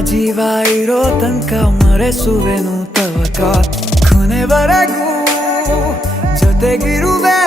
ಜೀವ ಇರೋ ತನಕ ಮರೆಸುವೆನು ತವಕ ಕೊನೆವರೆಗೂ ಜೊತೆಗಿರುವೆ.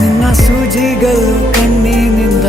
ನಿನ್ನ ಸೂಜಿಗಳು ಕಣ್ಣಿನಿಂದ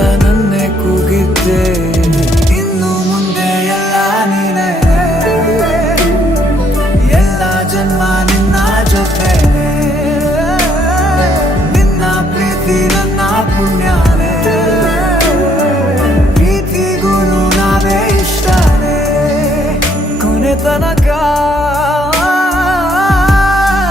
than I god.